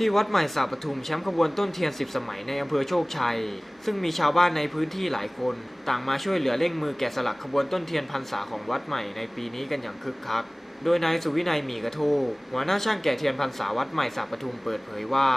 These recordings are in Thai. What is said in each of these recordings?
ที่วัดใหม่สาปทุมแชมป์ขบวนต้นเทียน10สมัยในอำเภอโชคชัย ซึ่งมีชาวบ้านในพื้นที่หลายคน ต่างมาช่วยเหลือเร่งมือแกะสลักขบวนต้นเทียนพรรษาของวัดใหม่ในปีนี้กันอย่างคึกคัก โดยนายสุวินัยมีกระทกหัวหน้าช่างแกะเทียนพรรษาวัดใหม่สาปทุมเปิดเผยว่า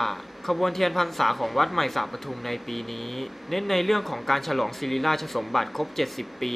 ขบวนเทียนพรรษาของวัดใหม่สาปทุมในปีนี้ เน้นในเรื่องของการฉลองศิริราชสมบัติครบ 70 ปี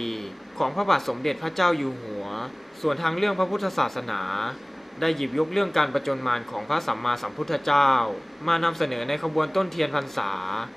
ของพระบาทสมเด็จพระเจ้าอยู่หัว ส่วนทางเรื่องพระพุทธศาสนา ได้หยิบยกเรื่องการประจนมารของพระสัมมาสัมพุทธเจ้า มานำเสนอในขบวนต้นเทียนพรรษา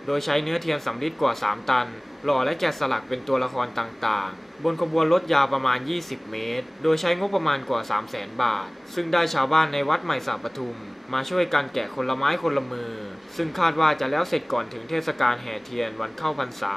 โดยใช้เนื้อเทียนสำริดกว่า 3 ตัน หล่อและแกะสลักเป็นตัวละครต่างๆ บนขบวนรถยาวประมาณ 20 เมตร โดยใช้งบประมาณกว่า 3 0 0แสนบาท ซึ่งได้ชาวบ้านในวัดใหม่สาปทุม มาช่วยกันแกะคนละไม้คนละมือ ซึ่งคาดว่าจะแล้วเสร็จก่อนถึงเทศกาลแห่เทียนวันเข้าพรรษา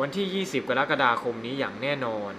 วันที่ 20 กรกฎาคมนี้อย่างแน่นอน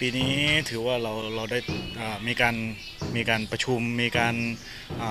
ปีนี้ถือว่าเราเราได้มีการ มีการประชุมมีการ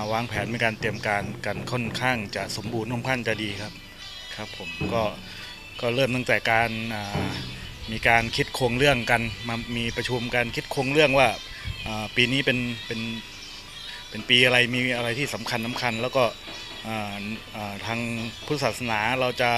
าวางแผนมีการเตรียมการกันค่อนข้างจะสมบูรณ์ค่อนข้างจะดีครับครับผมก็ก็เริ่มตั้งแต่การามีการคิดโครงเรื่องกันมามีประชุมการคิดโครงเรื่องว่าาปีนี้เป็นเป็นเป็นปีอะไรมีอะไรที่สำคัญสำคัญ แล้วก็าทางพุทธศาสนาเราจะ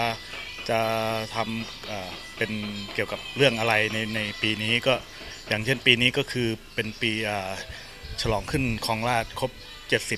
จะทำเป็นเกี่ยวกับเรื่องอะไรในในปีนี้ก็อย่างเช่นปีนี้ก็คือเป็นปีอ ฉลองขึ้นครองราชครบ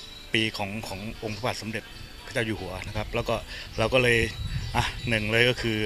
70 ปีของขององค์พระบาทสมเด็จพระเจ้าอยู่หัวนะครับ แล้วก็เราก็เลยอะหนึ่งเลยก็คือ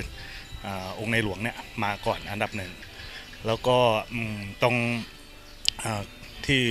อองค์ในหลวงเนี่ยมาก่อนอันดับหนึ่งแล้วก็ตรงอ่าที่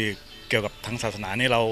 เกี่ยวกับทางศาสนานี่เรา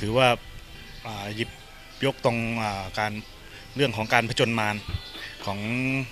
ถือว่าหยิบยกตรงการเรื่องของการผจญมารของ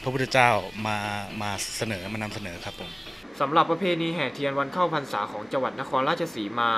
พระพุทธเจ้ามามาเสนอมานำเสนอครับผม สำหรับประเพณีแห่เทียนวันเข้าพรรษาของจังหวัดนครราชสีมา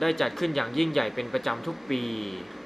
ได้จัดขึ้นอย่างยิ่งใหญ่เป็นประจำทุกปี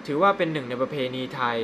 ถือว่าเป็นหนึ่งในประเพณีไทย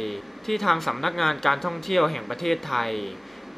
ที่ทางสำนักงานการท่องเที่ยวแห่งประเทศไทย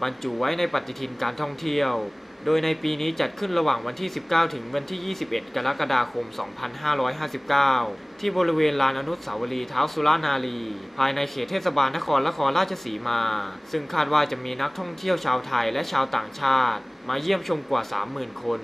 บรรจุไว้ในปฏิทินการท่องเที่ยว โดยในปีนี้จัดขึ้นระหว่างวันที่ 19 ถึงวันที่ 21 กรกฎาคม 2559 ที่บริเวณลานอนุสาวรีย์เท้าสุรานารี ภายในเขตเทศบาลนครนครราชสีมา ซึ่งคาดว่าจะมีนักท่องเที่ยวชาวไทยและชาวต่างชาติ มาเยี่ยมชมกว่า 30,000 คน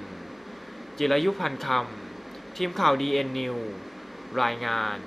จิรายุพันธ์คำ ทีมข่าว DN News รายงาน